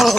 Dude.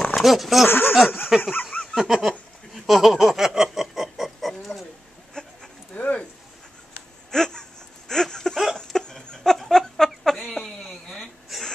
Dang, eh?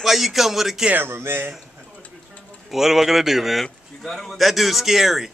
Why you come with a camera, man? What am I gonna do, man? You got it with That dude's camera? scary.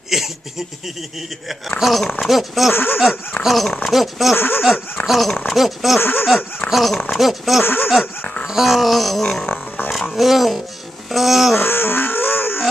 Yeah.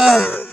Ah!